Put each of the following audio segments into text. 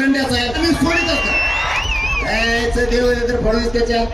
एरंड्याचा आहे. सोडीत असतो. यायचं देवेंद्र फडणवीस त्याच्या.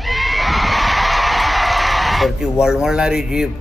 तर ती वळवळणारी जीभ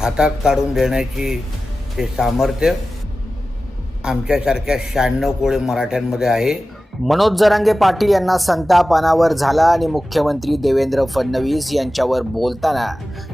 हातात काढून देण्याची ते सामर्थ्य आमच्यासारख्या शहाण्णव कोळी मराठ्यांमध्ये आहे. मनोज जरांगे पाटील यांना संताप अनावर झाला आणि मुख्यमंत्री देवेंद्र फडणवीस यांच्यावर बोलताना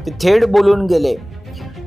ते थेट बोलून गेले.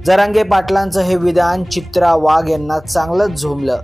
जरांगे पाटलांचं हे विधान चित्रा वाघ यांना चांगलंच झोमलं.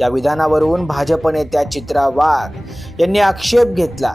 या विधानावरून भाजप नेत्या चित्रा वाघ यांनी आक्षेप घेतला.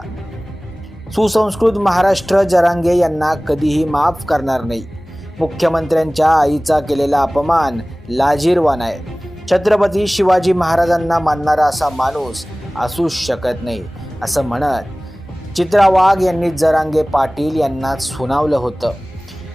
सुसंस्कृत महाराष्ट्र जरांगे यांना कधीही माफ करणार नाही. मुख्यमंत्र्यांच्या आईचा केलेला अपमान लाजीरवान आहे. छत्रपती शिवाजी महाराजांना मानणारा असा माणूस असूच शकत नाही असं म्हणत चित्रा वाघ यांनी जरांगे पाटील यांना सुनावलं होतं.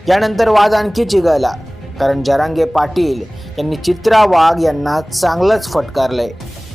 यानंतर वाद आणखी चिघळला. कारण जरांगे पाटील यांनी चित्रा वाघ यांना चांगलंच फटकारलंय.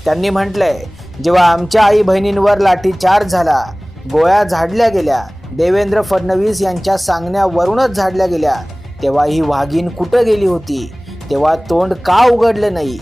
त्यांनी म्हटलंय जेव्हा आमच्या आई बहिणींवर लाठीचार्ज झाला गोळ्या झाडल्या गेल्या देवेंद्र फडणवीस यांच्या सांगण्यावरूनच झाडल्या गेल्या तेव्हा ही वाघीण कुठं गेली होती? तेव्हा तोंड का उघडलं नाही?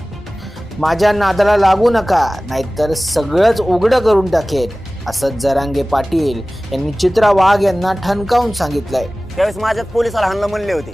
माझ्या नादाला लागू नका नाहीतर सगळंच उघडं करून टाकेल असं जरांगे पाटील यांनी चित्रा वाघ यांना ठणकावून सांगितलंय. त्यावेळेस माझ्यात पोलिसाला हाणलं म्हणले होते.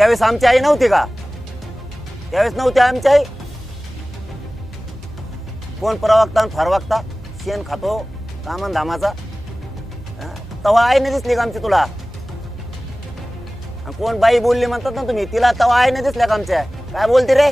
त्यावेळेस आमची आई नव्हती का? त्यावेळेस नव्हती आमची आई. कोण परवागता आणि फरवागता शेण खातो कामन धामाचा. तवा आई नाही दिसली का आमची तुला? कोण बाई बोलली म्हणतात ना तुम्ही तिला तवा आई नाही दिसल्या का आमच्या? काय बोलते रे?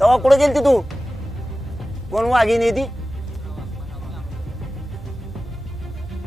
तवा कुठे गेलती तू? कोण वाघिणी ती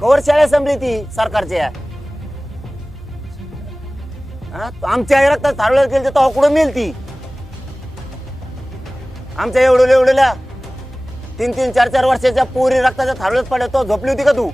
कवर शाळा संपली ती सरकारच्या. हा? आमच्या आई रक्तात थारवल्या गेली तर कुठं मिळेल ती? आमच्या एवढं एवढ्याला तीन तीन चार चार वर्षाच्या पोरी रक्ताच्या थारवल्यात पडल्या तो झोपली होती का तू?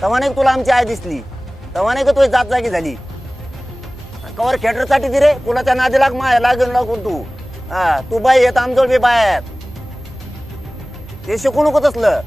तेव्हा नाही तुला आमची आई दिसली? तेव्हा नाही का तुझी जात जागी झाली? कवर खेटरसाठी ती रे कुणाच्या नादी लाग माय लागेल लागून तू. हा तू बाई येत आमजोड बी बाय ते शिकू नको तसलं.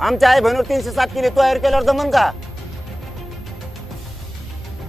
आमच्या आई बहिणीवर तीनशे सात किलो तयार केल्यावर जमन का?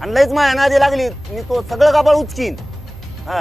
आणि लयच माया नादी लागली. मी तो सगळं कापड उचकीन. हा.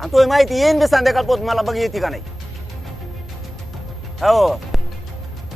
आणि तो माहिती येईन बी संध्याकाळ पोत मला बघ येते का नाही. हो.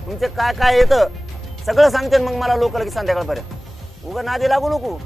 तुमचे काय काय येतं सगळं सांगते मग मला लोक की संध्याकाळपर्यंत. उगा नादी लागू नको.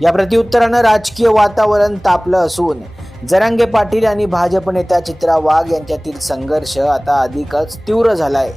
या प्रत्युत्तरानं राजकीय वातावरण तापलं असून जरांगे पाटील आणि भाजप नेत्या चित्रा वाघ यांच्यातील संघर्ष आता अधिकच तीव्र झालाय.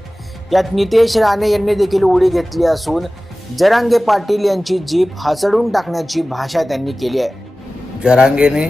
यात नितेश राणे यांनी देखील उडी घेतली असून जरांगे पाटील यांची जीप हसडून टाकण्याची भाषा त्यांनी केली आहे. जरांगेने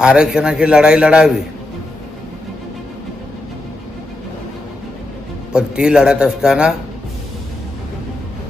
आरक्षणाची लढाई लढावी. पण ती लढत असताना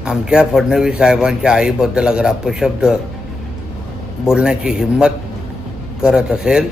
आमच्या फडणवीस साहेबांच्या आईबद्दल अगर अपशब्द बोलण्याची हिंमत करत असेल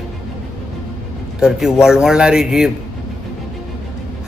तर ती वळवळणारी जीभ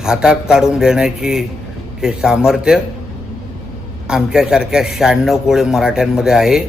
हातात काढून देण्याची ते सामर्थ्य आमच्यासारख्या शहाण्णव कोळी मराठ्यांमध्ये आहे.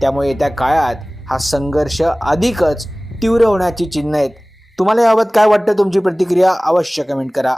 त्यामुळे येत्या काळात हा संघर्ष अधिकच तीव्र होण्याची चिन्ह आहेत. तुम्हाला याबाबत काय वाटतं? तुमची प्रतिक्रिया अवश्य कमेंट करा.